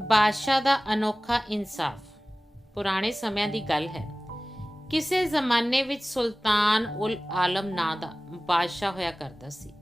ਬਾਦਸ਼ਾਹ ਦਾ ਅਨੋਖਾ ਇਨਸਾਫ। ਪੁਰਾਣੇ ਸਮਿਆਂ ਦੀ ਗੱਲ ਹੈ। ਕਿਸੇ ਜ਼ਮਾਨੇ ਵਿੱਚ ਸੁਲਤਾਨ ਉਲ ਆਲਮ ਨਾਂ ਦਾ ਬਾਦਸ਼ਾਹ ਹੋਇਆ ਕਰਦਾ ਸੀ।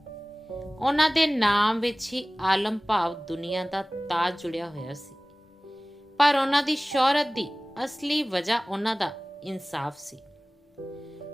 ਉਹਨਾਂ ਦੇ ਨਾਮ ਵਿੱਚ ਹੀ ਆਲਮ ਭਾਵ ਦੁਨੀਆ ਦਾ ਤਾਜ ਜੁੜਿਆ ਹੋਇਆ ਸੀ। ਪਰ ਉਹਨਾਂ ਦੀ ਸ਼ੋਹਰਤ ਦੀ ਅਸਲੀ ਵਜ੍ਹਾ ਉਹਨਾਂ ਦਾ ਇਨਸਾਫ ਸੀ।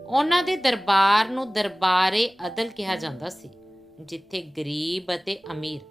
ਉਹਨਾਂ ਦੇ ਦਰਬਾਰ ਨੂੰ ਦਰਬਾਰੇ ਅਦਲ ਕਿਹਾ ਜਾਂਦਾ ਸੀ, ਜਿੱਥੇ ਗਰੀਬ ਅਤੇ ਅਮੀਰ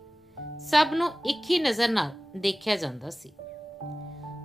ਸਭ ਨੂੰ ਇੱਕ ਹੀ ਨਜ਼ਰ ਨਾਲ ਦੇਖਿਆ ਜਾਂਦਾ ਸੀ।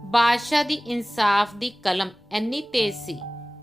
ਬਾਦਸ਼ਾਹ ਦੀ ਇਨਸਾਫ ਦੀ ਕਲਮ ਇੰਨੀ ਤੇਜ਼ ਸੀ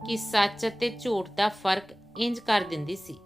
ਕਿ ਸੱਚ ਅਤੇ ਝੂਠ ਦਾ ਫ਼ਰਕ ਇੰਜ ਕਰ ਦਿੰਦੀ ਸੀ,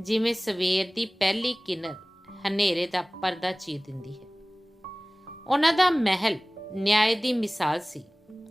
ਜਿਵੇਂ ਸਵੇਰ ਦੀ ਪਹਿਲੀ ਕਿਨਰ ਹਨੇਰੇ ਦਾ ਪਰਦਾ ਚੀਰ ਦਿੰਦੀ ਹੈ। ਉਹਨਾਂ ਦਾ ਮਹਿਲ ਨਿਆਂ ਦੀ ਮਿਸਾਲ ਸੀ।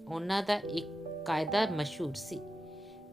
ਉਹਨਾਂ ਦਾ ਇੱਕ ਕਾਇਦਾ ਮਸ਼ਹੂਰ ਸੀ,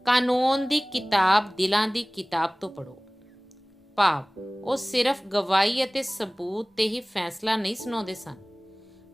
ਕਾਨੂੰਨ ਦੀ ਕਿਤਾਬ ਦਿਲਾਂ ਦੀ ਕਿਤਾਬ ਤੋਂ ਪੜੋ ਭਾਵ, ਉਹ ਸਿਰਫ ਗਵਾਹੀ ਅਤੇ ਸਬੂਤ ਤੇ ਹੀ ਫੈਸਲਾ ਨਹੀਂ ਸੁਣਾਉਂਦੇ ਸਨ।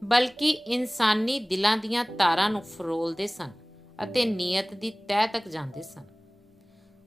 ਬਲਕਿ ਇਨਸਾਨੀ ਦਿਲਾਂ ਦੀਆਂ ਤਾਰਾਂ ਨੂੰ ਫਰੋਲਦੇ ਸਨ ਅਤੇ ਨੀਅਤ ਦੀ ਤਹਿ ਤੱਕ ਜਾਂਦੇ ਸਨ।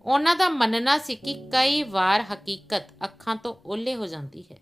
ਉਹਨਾਂ ਦਾ ਮੰਨਣਾ ਸੀ ਕਿ ਕਈ ਵਾਰ ਹਕੀਕਤ ਅੱਖਾਂ ਤੋਂ ਓਲੇ ਹੋ ਜਾਂਦੀ ਹੈ,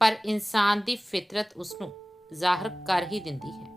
ਪਰ ਇਨਸਾਨ ਦੀ ਫਿਤਰਤ ਉਸ ਨੂੰ ਜ਼ਾਹਰ ਕਰ ਹੀ ਦਿੰਦੀ ਹੈ।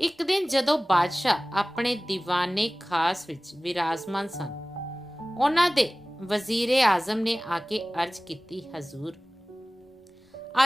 ਇੱਕ ਦਿਨ ਜਦੋਂ ਬਾਦਸ਼ਾਹ ਆਪਣੇ ਦੀਵਾਨੇ ਖਾਸ ਵਿੱਚ ਵਿਰਾਜਮਾਨ ਸਨ, ਉਹਨਾਂ ਦੇ ਵਜ਼ੀਰ ਆਜ਼ਮ ਨੇ ਆ ਕੇ ਅਰਜ਼ ਕੀਤੀ, ਹਜ਼ੂਰ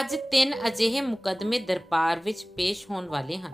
ਅੱਜ ਤਿੰਨ ਅਜਿਹੇ ਮੁਕਦਮੇ ਦਰਬਾਰ ਵਿੱਚ ਪੇਸ਼ ਹੋਣ ਵਾਲੇ ਹਨ,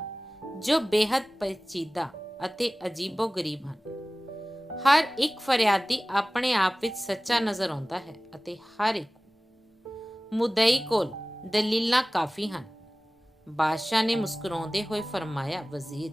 ਜੋ ਬੇहद ਪੇਚੀਦਾ ਅਤੇ ਅਜੀਬੋ-ਗਰੀਬ ਹਨ। ਹਰ ਇੱਕ ਫਰਿਆਦੀ ਆਪਣੇ ਆਪ ਵਿੱਚ ਸੱਚਾ ਨਜ਼ਰ ਆਉਂਦਾ ਹੈ ਅਤੇ ਹਰ ਇੱਕ ਮੁਦਈ ਕੋਲ ਦਲੀਲਾਂ ਕਾਫੀ ਹਨ। ਬਾਦਸ਼ਾਹ ਨੇ ਮੁਸਕਰਾਉਂਦੇ ਹੋਏ ਫਰਮਾਇਆ, ਵਜ਼ੀਰ,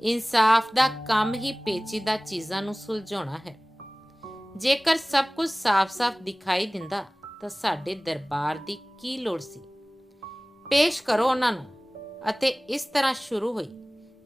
ਇਨਸਾਫ ਦਾ ਕੰਮ ਹੀ ਪੇਚੀਦਾ ਚੀਜ਼ਾਂ ਨੂੰ ਸੁਲਝਾਉਣਾ ਹੈ। ਜੇਕਰ ਸਭ ਕੁਝ ਸਾਫ਼-ਸਾਫ਼ ਦਿਖਾਈ ਦਿੰਦਾ ਤਾਂ ਸਾਡੇ ਦਰਬਾਰ ਦੀ ਕੀ ਲੋੜ ਸੀ? ਪੇਸ਼ ਕਰੋ ਉਹਨਾਂ ਨੂੰ। ਅਤੇ ਇਸ ਤਰ੍ਹਾਂ ਸ਼ੁਰੂ ਹੋਈ।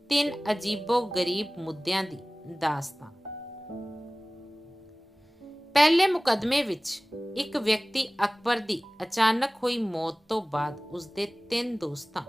ਤਿੰਨ ਅਜੀਬੋ ਗਰੀਬ ਮੁੱਦਿਆਂ ਦੀ ਦਾਸਤਾਨ। ਪਹਿਲੇ ਮੁਕਦਮੇ ਵਿੱਚ ਇੱਕ ਵਿਅਕਤੀ ਅਕਬਰ ਦੀ ਅਚਾਨਕ ਹੋਈ ਮੌਤ ਤੋਂ ਬਾਅਦ ਉਸਦੇ ਤਿੰਨ ਦੋਸਤਾਂ,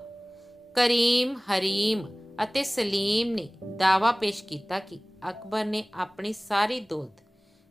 ਕਰੀਮ, ਹਰੀਮ ਅਤੇ ਸਲੀਮ ਨੇ ਦਾਵਾ ਪੇਸ਼ ਕੀਤਾ ਕਿ ਅਕਬਰ ਨੇ ਆਪਣੀ ਸਾਰੀ ਦੌਲਤ,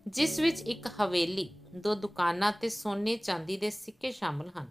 ਜਿਸ ਵਿੱਚ ਇੱਕ ਹਵੇਲੀ ਦੋ ਦੁਕਾਨਾਂ ਤੇ ਸੋਨੇ ਚਾਂਦੀ ਦੇ ਸਿੱਕੇ ਸ਼ਾਮਲ ਹਨ।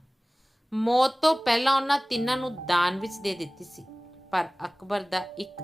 ਮੌਤ ਤੋਂ ਪਹਿਲਾਂ ਉਹਨਾਂ ਤਿੰਨਾਂ ਨੂੰ ਦਾਨ ਵਿੱਚ ਦੇ ਦਿੱਤੀ ਸੀ। ਪਰ ਅਕਬਰ ਦਾ ਇੱਕ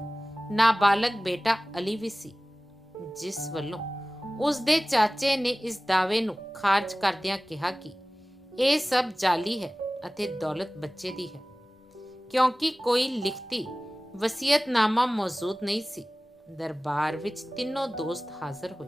ਨਾਬਾਲਗ ਬੇਟਾ ਅਲੀ ਵੀ ਸੀ, ਜਿਸ ਵੱਲੋਂ ਉਸ ਦੇ ਚਾਚੇ ਨੇ ਇਸ ਦਾਅਵੇ ਨੂੰ ਖਾਰਜ ਕਰਦਿਆਂ ਕਿਹਾ ਕਿ ਇਹ ਸਭ ਜਾਲੀ ਹੈ ਅਤੇ ਦੌਲਤ ਬੱਚੇ ਦੀ ਹੈ, ਕਿਉਂਕਿ ਕੋਈ ਲਿਖਤੀ ਵਸੀਅਤਨਾਮਾ ਮੌਜੂਦ ਨਹੀਂ ਸੀ। ਦਰਬਾਰ ਵਿੱਚ ਤਿੰਨੋਂ ਦੋਸਤ ਹਾਜ਼ਰ ਹੋਏ।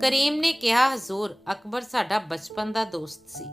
ਕਰੀਮ ਨੇ ਕਿਹਾ, ਹਜ਼ੂਰ, ਅਕਬਰ ਸਾਡਾ ਬਚਪਨ ਦਾ ਦੋਸਤ ਸੀ।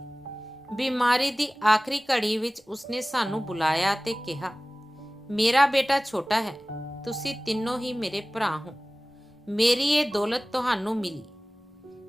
ਬਿਮਾਰੀ ਦੀ ਆਖਰੀ ਘੜੀ ਵਿੱਚ ਉਸਨੇ ਸਾਨੂੰ ਬੁਲਾਇਆ ਤੇ ਕਿਹਾ, ਮੇਰਾ ਬੇਟਾ ਛੋਟਾ ਹੈ, ਤੁਸੀਂ ਤਿੰਨੋਂ ਹੀ ਮੇਰੇ ਭਰਾ ਹੋ। ਮੇਰੀ ਇਹ ਦੌਲਤ ਤੁਹਾਨੂੰ ਮਿਲੀ।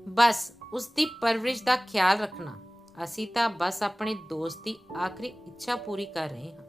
ਬਸ ਉਸ ਦੀ ਪਰਵਰਿਸ਼ ਦਾ ਖਿਆਲ ਰੱਖਣਾ। ਅਸੀਂ ਤਾਂ ਬਸ ਆਪਣੇ ਦੋਸਤ ਦੀ ਆਖਰੀ ਇੱਛਾ ਪੂਰੀ ਕਰ ਰਹੇ ਹਾਂ।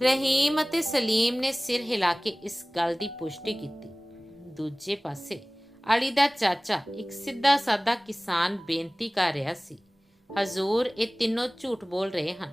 ਰਹੀਮ ਅਤੇ ਸਲੀਮ ਨੇ ਸਿਰ ਹਿਲਾ ਕੇ ਇਸ ਗੱਲ ਦੀ ਪੁਸ਼ਟੀ ਕੀਤੀ। ਦੂਜੇ ਪਾਸੇ ਅਲੀ ਦਾ ਚਾਚਾ ਇੱਕ ਸਿੱਧਾ ਸਾਦਾ ਕਿਸਾਨ ਬੇਨਤੀ ਕਰ ਰਿਹਾ ਸੀ। ਹਜ਼ੂਰ, ਇਹ ਤਿੰਨੋਂ ਝੂਠ ਬੋਲ ਰਹੇ ਹਨ।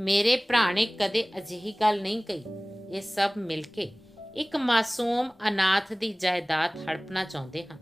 ਮੇਰੇ ਭਰਾ ਨੇ ਕਦੇ ਅਜਿਹੀ ਗੱਲ ਨਹੀਂ ਕਹੀ। ਇਹ ਸਭ ਮਿਲ ਕੇ ਇੱਕ ਮਾਸੂਮ ਅਨਾਥ ਦੀ ਜਾਇਦਾਦ ਹੜਪਣਾ ਚਾਹੁੰਦੇ ਹਨ।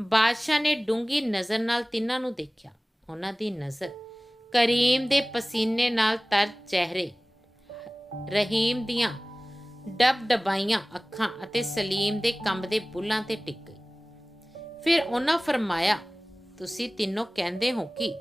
ਬਾਦਸ਼ਾਹ ਨੇ ਡੂੰਗੀ ਨਜ਼ਰ ਨਾਲ ਤਿੰਨਾਂ ਨੂੰ ਦੇਖਿਆ। ਉਹਨਾਂ ਦੀ ਨਜ਼ਰ ਕਰੀਮ ਦੇ ਪਸੀਨੇ ਨਾਲ ਤਰ ਚਿਹਰੇ, ਰਹੀਮ ਦੀਆਂ ਡਬ ਡਬਾਈਆਂ ਅੱਖਾਂ ਅਤੇ ਸਲੀਮ ਦੇ ਕੰਬ ਦੇ ਬੁੱਲਾਂ ਤੇ ਟਿਕ ਫਿਰ ਉਹਨਾਂ ਫਰਮਾਇਆ, ਤੁਸੀਂ ਤਿੰਨੋਂ ਕਹਿੰਦੇ ਹੋ ਕਿ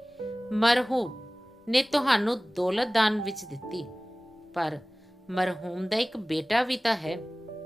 ਮਰਹੂਮ ਨੇ ਤੁਹਾਨੂੰ ਦੌਲਤ ਦਾਨ ਵਿੱਚ ਦਿੱਤੀ, ਪਰ ਮਰਹੂਮ ਦਾ ਇੱਕ ਬੇਟਾ ਵੀ ਤਾਂ ਹੈ,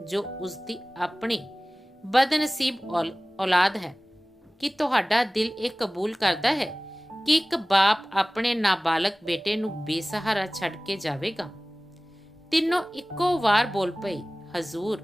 ਜੋ ਉਸ ਦੀ ਆਪਣੀ ਬਦਨਸੀਬ ਔਲ- ਔਲਾਦ ਹੈ। ਕਿ ਤੁਹਾਡਾ ਦਿਲ ਇਹ ਕਬੂਲ ਕਰਦਾ ਹੈ ਕਿ ਇੱਕ ਬਾਪ ਆਪਣੇ ਨਾਬਾਲਗ ਬੇਟੇ ਨੂੰ ਬੇਸਹਾਰਾ ਛੱਡ ਕੇ ਜਾਵੇਗਾ? ਤਿੰਨੋਂ ਇੱਕੋ ਵਾਰ ਬੋਲ ਪਈ ਹਜ਼ੂਰ,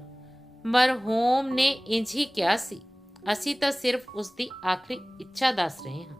ਮਰਹੂਮ ਨੇ ਇੰਜ ਹੀ ਕਿਹਾ ਸੀ ਅਸੀਂ ਤਾਂ ਸਿਰਫ ਉਸ ਦੀ ਆਖਰੀ ਇੱਛਾ ਦੱਸ ਰਹੇ ਹਾਂ।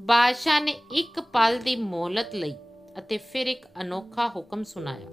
ਬਾਦਸ਼ਾਹ ਨੇ ਇੱਕ ਪਲ ਦੀ ਮੋਹਲਤ ਲਈ ਅਤੇ ਫਿਰ ਇੱਕ ਅਨੋਖਾ ਹੁਕਮ ਸੁਣਾਇਆ।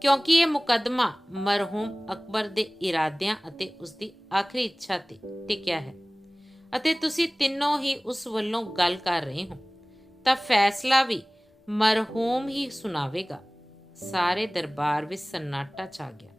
ਕਿਉਂਕਿ ਇਹ ਮੁਕੱਦਮਾ ਮਰਹੂਮ ਅਕਬਰ ਦੇ ਇਰਾਦਿਆਂ ਅਤੇ ਉਸ ਦੀ ਆਖਰੀ ਇੱਛਾ ਤੇ ਟਿਕਿਆ ਹੈ। ਅਤੇ ਤੁਸੀਂ ਤਿੰਨੋਂ ਹੀ ਉਸ ਵੱਲੋਂ ਗੱਲ ਕਰ ਰਹੇ ਹੋ, ਤਾਂ ਫੈਸਲਾ ਵੀ ਮਰਹੂਮ ਹੀ ਸੁਣਾਵੇਗਾ। ਸਾਰੇ ਦਰਬਾਰ ਵਿੱਚ ਸન્ਨਾਟਾ ਛਾ ਗਿਆ।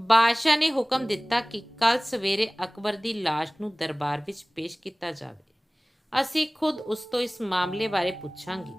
ਬਾਦਸ਼ਾਹ ਨੇ ਹੁਕਮ ਦਿੱਤਾ ਕਿ ਕੱਲ ਸਵੇਰੇ ਅਕਬਰ ਦੀ ਲਾਸ਼ ਨੂੰ ਦਰਬਾਰ ਵਿੱਚ ਪੇਸ਼ ਕੀਤਾ ਜਾਵੇ। ਅਸੀਂ ਖੁਦ ਉਸ ਤੋਂ ਇਸ ਮਾਮਲੇ ਬਾਰੇ ਪੁੱਛਾਂਗੇ।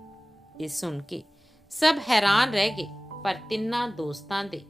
ਇਹ ਸੁਣ ਕੇ ਸਭ ਹੈਰਾਨ ਰਹਿ ਗਏ, ਪਰ ਤਿੰਨਾਂ ਦੋਸਤਾਂ ਦੇ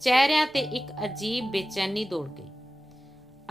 ਚਿਹਰਿਆਂ ਤੇ ਇੱਕ ਅਜੀਬ ਬੇਚੈਨੀ ਦੌੜ ਗਈ।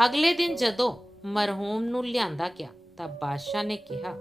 ਅਗਲੇ ਦਿਨ ਜਦੋਂ ਮਰਹੂਮ ਨੂੰ ਲਿਆਂਦਾ ਗਿਆ, ਤਾਂ ਬਾਦਸ਼ਾਹ ਨੇ ਕਿਹਾ,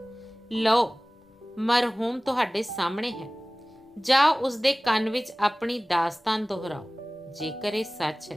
ਲਓ, ਮਰਹੂਮ ਤੁਹਾਡੇ ਸਾਹਮਣੇ ਹੈ। ਜਾ ਉਸ ਦੇ ਕੰਨ ਵਿੱਚ ਆਪਣੀ ਦਾਸਤਾਨ ਦੁਹਰਾਓ। ਜੇਕਰ ਇਹ ਸੱਚ ਹੈ,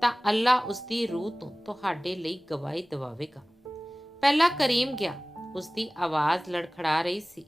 ਤਾਂ ਅੱਲਾ ਉਸ ਦੀ ਰੂਹ ਤੋਂ ਤੁਹਾਡੇ ਲਈ ਗਵਾਹੀ ਦਿਵਾਵੇਗਾ। ਪਹਿਲਾ ਕਰੀਮ ਗਿਆ ਉਸ ਦੀ ਆਵਾਜ਼ ਲੜਖੜਾ ਰਹੀ ਸੀ।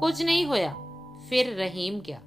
ਕੁਝ ਨਹੀਂ ਹੋਇਆ, ਫਿਰ ਰਹੀਮ ਗਿਆ।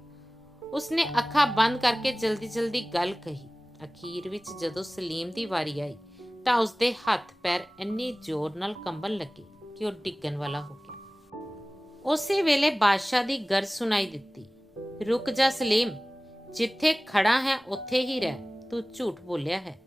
ਉਸਨੇ ਅੱਖਾਂ ਬੰਦ ਕਰਕੇ ਜਲਦੀ-ਜਲਦੀ ਗੱਲ ਕਹੀ। ਅਖੀਰ ਵਿੱਚ ਜਦੋਂ ਸਲੀਮ ਦੀ ਵਾਰੀ ਆਈ, ਤਾਂ ਉਸਦੇ ਹੱਥ ਪੈਰ ਇੰਨੀ ਜ਼ੋਰ ਨਾਲ ਕੰਬਣ ਲੱਗੇ ਕਿ ਉਹ ਡਿੱਗਣ ਵਾਲਾ ਹੋ ਗਿਆ। ਉਸੇ ਵੇਲੇ ਬਾਦਸ਼ਾਹ ਦੀ ਗਰਜ ਸੁਣਾਈ ਦਿੱਤੀ। ਰੁਕ ਜਾ ਸਲੀਮ ਜਿੱਥੇ ਖੜਾ ਹੈ, ਉੱਥੇ ਹੀ ਰਹਿ। ਤੂੰ ਝੂਠ ਬੋਲਿਆ ਹੈ।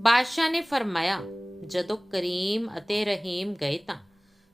ਬਾਦਸ਼ਾਹ ਨੇ ਫਰਮਾਇਆ, ਜਦੋਂ ਕਰੀਮ ਅਤੇ ਰਹੀਮ ਗਏ ਤਾਂ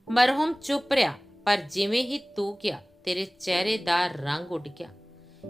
ਮਰਹੂਮ ਚੁੱਪ ਰਿਹਾ, ਪਰ ਜਿਵੇਂ ਹੀ ਤੂੰ ਗਿਆ ਤੇਰੇ ਚਿਹਰੇ ਦਾ ਰੰਗ ਉੱਡ ਗਿਆ।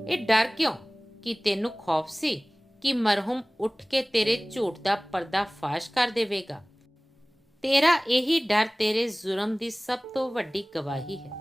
ਇਹ ਡਰ ਕਿਉਂ? ਕਿ ਤੈਨੂੰ ਖੌਫ ਸੀ ਕਿ ਮਰਹਮ ਉੱਠ ਕੇ ਤੇਰੇ ਝੂਠ ਦਾ ਪਰਦਾ ਫਾਸ਼ ਕਰ ਦੇਵੇਗਾ? ਤੇਰਾ ਇਹੀ ਡਰ ਤੇਰੇ ਜ਼ੁਰਮ ਦੀ ਸਭ ਤੋਂ ਵੱਡੀ ਗਵਾਹੀ ਹੈ।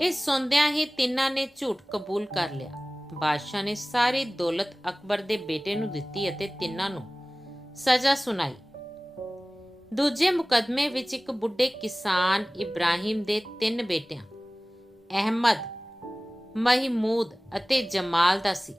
ਇਹ ਸੁਣਦਿਆਂ ਹੀ ਤਿੰਨਾਂ ਨੇ ਝੂਠ ਕਬੂਲ ਕਰ ਲਿਆ। ਬਾਦਸ਼ਾਹ ਨੇ ਸਾਰੀ ਦੌਲਤ ਅਕਬਰ ਦੇ ਬੇਟੇ ਨੂੰ ਦਿੱਤੀ ਅਤੇ ਤਿੰਨਾਂ ਨੂੰ ਸਜ਼ਾ ਸੁਣਾਈ। ਦੂਜੇ ਮੁਕਦਮੇ ਵਿੱਚ ਇੱਕ ਬੁੱਢੇ ਕਿਸਾਨ ਇਬਰਾਹਿਮ ਦੇ ਤਿੰਨ ਬੇਟਿਆਂ, ਅਹਿਮਦ, ਮਹਿਮੂਦ ਅਤੇ ਜਮਾਲ ਦਾ ਸੀ।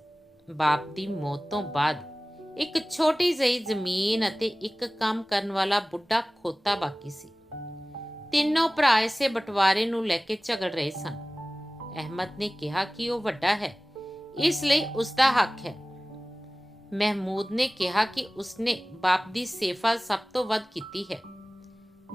ਬਾਪ ਦੀ ਮੌਤ ਤੋਂ ਬਾਅਦ ਇੱਕ ਛੋਟੀ ਜਿਹੀ ਜ਼ਮੀਨ ਅਤੇ ਇੱਕ ਕੰਮ ਕਰਨ ਵਾਲਾ ਬੁੱਢਾ ਖੋਤਾ ਬਾਕੀ ਸੀ। ਤਿੰਨੋਂ ਭਰਾ ਇਸੇ ਬਟਵਾਰੇ ਨੂੰ ਲੈ ਕੇ ਝਗੜ ਰਹੇ ਸਨ। ਅਹਿਮਦ ਨੇ ਕਿਹਾ ਕਿ ਉਹ ਵੱਡਾ ਹੈ। ਇਸ ਲਈ ਉਸ ਦਾ ਹੱਕ ਹੈ। ਮਹਿਮੂਦ ਨੇ ਕਿਹਾ ਕਿ ਉਸਨੇ ਬਾਪ ਦੀ ਸੇਵਾ ਸਭ ਤੋਂ ਵੱਧ ਕੀਤੀ ਹੈ।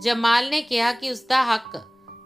ਜਮਾਲ ਨੇ ਕਿਹਾ ਕਿ ਉਸ ਦਾ ਹੱਕ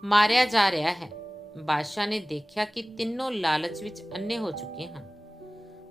ਮਾਰਿਆ ਜਾ ਰਿਹਾ ਹੈ। ਬਾਦਸ਼ਾਹ ਨੇ ਦੇਖਿਆ ਕਿ ਤਿੰਨੋਂ ਲਾਲਚ ਵਿੱਚ ਅੰਨੇ ਹੋ ਚੁੱਕੇ ਹਨ।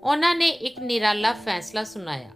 ਉਹਨਾਂ ਨੇ ਇੱਕ ਨਿਰਾਲਾ ਫੈਸਲਾ ਸੁਣਾਇਆ।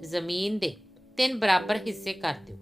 ਜ਼ਮੀਨ ਦੇ ਤਿੰਨ ਬਰਾਬਰ ਹਿੱਸੇ ਕਰ ਦਿਓ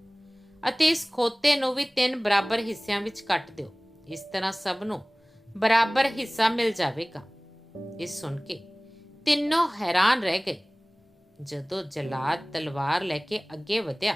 ਅਤੇ ਇਸ ਖੋਤੇ ਨੂੰ ਵੀ ਤਿੰਨ ਬਰਾਬਰ ਹਿੱਸਿਆਂ ਵਿੱਚ ਕੱਟ ਦਿਓ। ਇਸ ਤਰ੍ਹਾਂ ਸਭ ਨੂੰ ਬਰਾਬਰ ਹਿੱਸਾ ਮਿਲ ਜਾਵੇਗਾ। ਇਹ ਸੁਣ ਕੇ ਤਿੰਨੋਂ ਹੈਰਾਨ ਰਹਿ ਗਏ। ਜਦੋਂ ਜਲਾਦ ਤਲਵਾਰ ਲੈ ਕੇ ਅੱਗੇ ਵਧਿਆ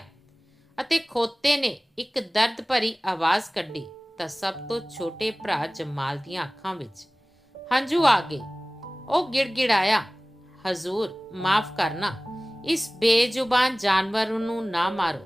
ਅਤੇ ਖੋਤੇ ਨੇ ਇੱਕ ਦਰਦ ਭਰੀ ਆਵਾਜ਼ ਕੱਢੀ ਤਾਂ ਸਭ ਤੋਂ ਛੋਟੇ ਭਰਾ ਜਮਾਲ ਦੀਆਂ ਅੱਖਾਂ ਵਿੱਚ ਹੰਝੂ ਆ ਗਏ। ਉਹ ਗਿੜਗਿੜਾਇਆ, ਹਜ਼ੂਰ, ਮਾਫ ਕਰਨਾ, ਇਸ ਬੇਜ਼ੁਬਾਨ ਜਾਨਵਰ ਨੂੰ ਨਾ ਮਾਰੋ।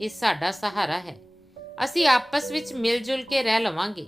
ਇਹ ਸਾਡਾ ਸਹਾਰਾ ਹੈ। ਅਸੀਂ ਆਪਸ ਵਿੱਚ ਮਿਲ ਜੁਲ ਕੇ ਰਹਿ ਲਵਾਂਗੇ।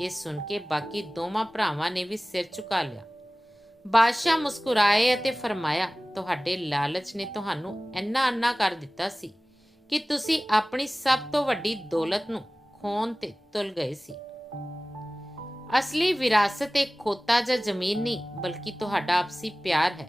ਇਹ ਸੁਣ ਕੇ ਬਾਕੀ ਦੋਵਾਂ ਭਰਾਵਾਂ ਨੇ ਵੀ ਸਿਰ ਝੁਕਾ ਲਿਆ। ਬਾਦਸ਼ਾਹ ਮੁਸਕੁਰਾਏ ਅਤੇ ਫਰਮਾਇਆ, ਤੁਹਾਡੇ ਲਾਲਚ ਨੇ ਤੁਹਾਨੂੰ ਇੰਨਾ ਅੰਨਾ ਕਰ ਦਿੱਤਾ ਸੀ ਕਿ ਤੁਸੀਂ ਆਪਣੀ ਸਭ ਤੋਂ ਵੱਡੀ ਦੌਲਤ ਨੂੰ ਖੋਣ ਤੇ ਤੁਲ ਗਏ ਸੀ। ਅਸਲੀ ਵਿਰਾਸਤ ਇੱਕ ਖੋਤਾ ਜਾਂ ਜ਼ਮੀਨ ਨਹੀਂ, ਬਲਕਿ ਤੁਹਾਡਾ ਆਪਸੀ ਪਿਆਰ ਹੈ।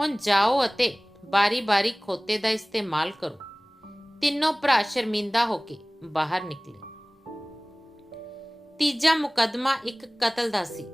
ਹੁਣ ਜਾਓ ਅਤੇ ਬਾਰੀ-ਬਾਰੀ ਖੋਤੇ ਦਾ ਇਸਤੇਮਾਲ ਕਰੋ। ਤਿੰਨੋਂ ਭਰਾ ਸ਼ਰਮਿੰਦਾ ਹੋ ਕੇ ਬਾਹਰ ਨਿਕਲੇ। ਤੀਜਾ ਮੁਕਦਮਾ ਇੱਕ ਕਤਲ ਦਾ ਸੀ।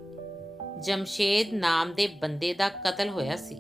ਜਮਸ਼ੇਦ ਨਾਮ ਦੇ ਬੰਦੇ ਦਾ ਕਤਲ ਹੋਇਆ ਸੀ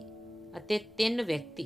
ਅਤੇ ਤਿੰਨ ਵਿਅਕਤੀ,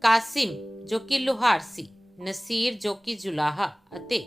ਕਾਸਿਮ ਜੋ ਕਿ ਲੁਹਾਰ ਸੀ, ਨਸੀਰ ਜੋ ਕਿ ਜੁਲਾਹਾ ਅਤੇ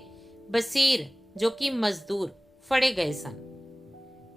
ਬਸੀਰ ਜੋ ਕਿ ਮਜ਼ਦੂਰ ਫੜੇ ਗਏ ਸਨ।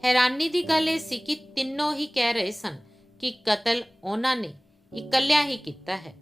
ਹੈਰਾਨੀ ਦੀ ਗੱਲ ਇਹ ਸੀ ਕਿ ਤਿੰਨੋਂ ਹੀ ਕਹਿ ਰਹੇ ਸਨ ਕਿ ਕਤਲ ਉਹਨਾਂ ਨੇ ਇਕੱਲਿਆਂ ਹੀ ਕੀਤਾ ਹੈ।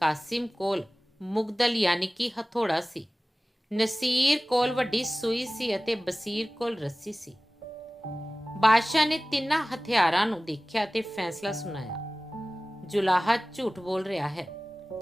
ਕਾਸਿਮ ਕੋਲ ਮੁਗਦਲ ਯਾਨੀ ਕਿ ਹਥੋੜਾ ਸੀ। ਨਸੀਰ ਕੋਲ ਵੱਡੀ ਸੂਈ ਸੀ ਅਤੇ ਬਸੀਰ ਕੋਲ ਰੱਸੀ ਸੀ। ਬਾਦਸ਼ਾਹ ਨੇ ਤਿੰਨਾਂ ਹਥਿਆਰਾਂ ਨੂੰ ਦੇਖਿਆ ਤੇ ਫੈਸਲਾ ਸੁਣਾਇਆ। ਜੁਲਾਹਾ ਝੂਠ ਬੋਲ ਰਿਹਾ ਹੈ,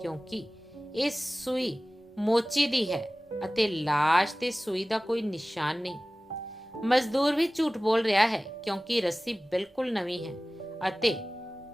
ਕਿਉਂਕਿ ਇਹ ਸੂਈ ਮੋਚੀ ਦੀ ਹੈ ਅਤੇ ਲਾਸ਼ ਤੇ ਸੂਈ ਦਾ ਕੋਈ ਨਿਸ਼ਾਨ ਨਹੀਂ। ਮਜ਼ਦੂਰ ਵੀ ਝੂਠ ਬੋਲ ਰਿਹਾ ਹੈ, ਕਿਉਂਕਿ ਰੱਸੀ ਬਿਲਕੁਲ ਨਵੀਂ ਹੈ ਅਤੇ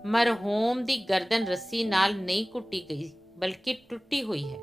ਮਰਹੂਮ ਦੀ ਗਰਦਨ ਰੱਸੀ ਨਾਲ ਨਹੀਂ ਕੁੱਟੀ ਗਈ, ਬਲਕਿ ਟੁੱਟੀ ਹੋਈ ਹੈ।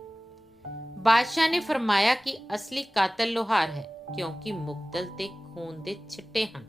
ਬਾਦਸ਼ਾਹ ਨੇ ਫਰਮਾਇਆ ਕਿ ਅਸਲੀ ਕਾਤਲ ਲੋਹਾਰ ਹੈ, ਕਿਉਂਕਿ ਮੁਕਤਲ ਤੇ ਖੂਨ ਦੇ ਛਿੱਟੇ ਹਨ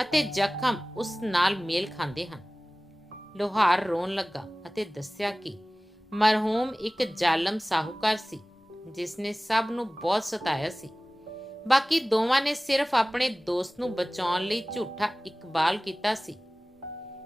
ਅਤੇ ਜ਼ਖਮ ਉਸ ਨਾਲ ਮੇਲ ਖਾਂਦੇ ਹਨ। ਲੋਹਾਰ ਰੋਣ ਲੱਗਾ ਅਤੇ ਦੱਸਿਆ ਕਿ ਮਰਹੂਮ ਇੱਕ ਜ਼ਾਲਮ ਸਾਹੂਕਾਰ ਸੀ ਜਿਸ ਨੇ ਸਭ ਨੂੰ ਬਹੁਤ ਸਤਾਇਆ ਸੀ। ਬਾਕੀ ਦੋਵਾਂ ਨੇ ਸਿਰਫ ਆਪਣੇ ਦੋਸਤ ਨੂੰ ਬਚਾਉਣ ਲਈ ਝੂਠਾ ਇਕਬਾਲ ਕੀਤਾ ਸੀ।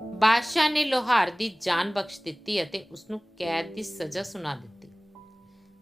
ਬਾਦਸ਼ਾਹ ਨੇ ਲੋਹਾਰ ਦੀ ਜਾਨ ਬਖਸ਼ ਦਿੱਤੀ ਅਤੇ ਉਸ ਨੂੰ ਕੈਦ ਦੀ ਸਜ਼ਾ ਸੁਣਾ ਦਿੱਤੀ।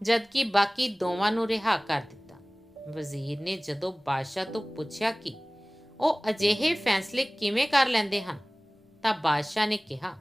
ਜਦਕਿ ਬਾਕੀ ਦੋਵਾਂ ਨੂੰ ਰਿਹਾ ਕਰ ਦਿੱਤਾ। ਵਜ਼ੀਰ ਨੇ ਜਦੋਂ ਬਾਦਸ਼ਾਹ ਤੋਂ ਪੁੱਛਿਆ ਕਿ ਉਹ ਅਜਿਹੇ ਫੈਸਲੇ ਕਿਵੇਂ ਕਰ ਲੈਂਦੇ ਹਨ, ਤਾਂ ਬਾਦਸ਼ਾਹ ਨੇ ਕਿਹਾ,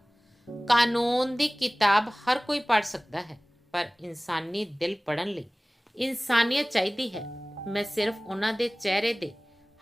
ਕਾਨੂੰਨ ਦੀ ਕਿਤਾਬ ਹਰ ਕੋਈ ਪੜ੍ਹ ਸਕਦਾ ਹੈ, ਪਰ ਇਨਸਾਨੀ ਦਿਲ ਪੜਨ ਲਈ ਇਨਸਾਨੀਅਤ ਚਾਹੀਦੀ ਹੈ। ਮੈਂ ਸਿਰਫ ਉਹਨਾਂ ਦੇ ਚਿਹਰੇ ਦੇ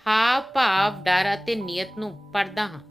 ਹਾਵ ਭਾਵ ਡਰ ਅਤੇ ਨੀਅਤ ਨੂੰ ਪੜ੍ਹਦਾ ਹਾਂ।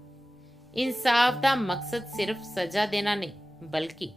ਇਨਸਾਫ ਦਾ ਮਕਸਦ ਸਿਰਫ ਸਜ਼ਾ ਦੇਣਾ ਨਹੀਂ, ਬਲਕਿ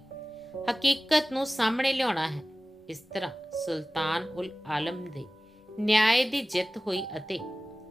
ਹਕੀਕਤ ਨੂੰ ਸਾਹਮਣੇ ਲਿਆਉਣਾ ਹੈ। ਇਸ ਤਰ੍ਹਾਂ ਸੁਲਤਾਨ ਉਲ ਆਲਮ ਦੇ ਨਿਆਂ ਦੀ ਜਿੱਤ ਹੋਈ ਅਤੇ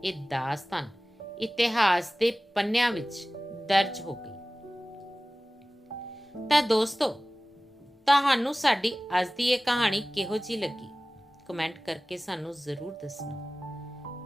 ਇਹ ਦਾਸਤਾਨ ਇਤਿਹਾਸ ਦੇ ਪੰਨਿਆਂ ਵਿੱਚ ਦਰਜ ਹੋ ਗਈ। ਤਾਂ ਦੋਸਤੋ, ਤੁਹਾਨੂੰ ਸਾਡੀ ਅੱਜ ਦੀ ਇਹ ਕਹਾਣੀ ਕਿਹੋ ਜੀ ਲੱਗੀ? ਕਮੈਂਟ ਕਰਕੇ ਸਾਨੂੰ ਜ਼ਰੂਰ ਦੱਸਣਾ।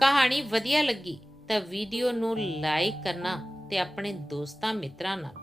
ਕਹਾਣੀ ਵਧੀਆ ਲੱਗੀ ਤਾਂ ਵੀਡੀਓ ਨੂੰ ਲਾਈਕ ਕਰਨਾ ਤੇ ਆਪਣੇ ਦੋਸਤਾਂ ਮਿੱਤਰਾਂ ਨਾਲ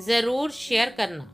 ਜ਼ਰੂਰ ਸ਼ੇਅਰ ਕਰਨਾ।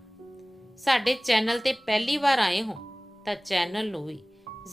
ਸਾਡੇ ਚੈਨਲ ਤੇ ਪਹਿਲੀ ਵਾਰ ਆਏ ਹੋ ਤਾਂ ਚੈਨਲ ਨੂੰ ਵੀ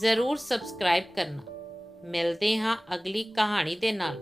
ਜ਼ਰੂਰ ਸਬਸਕ੍ਰਾਈਬ ਕਰਨਾ। ਮਿਲਦੇ ਹਾਂ ਅਗਲੀ ਕਹਾਣੀ ਦੇ ਨਾਲ।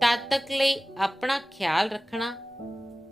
ਤਦ ਤੱਕ ਲਈ ਆਪਣਾ ਖਿਆਲ ਰੱਖਣਾ।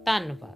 ਧੰਨਵਾਦ।